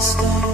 the.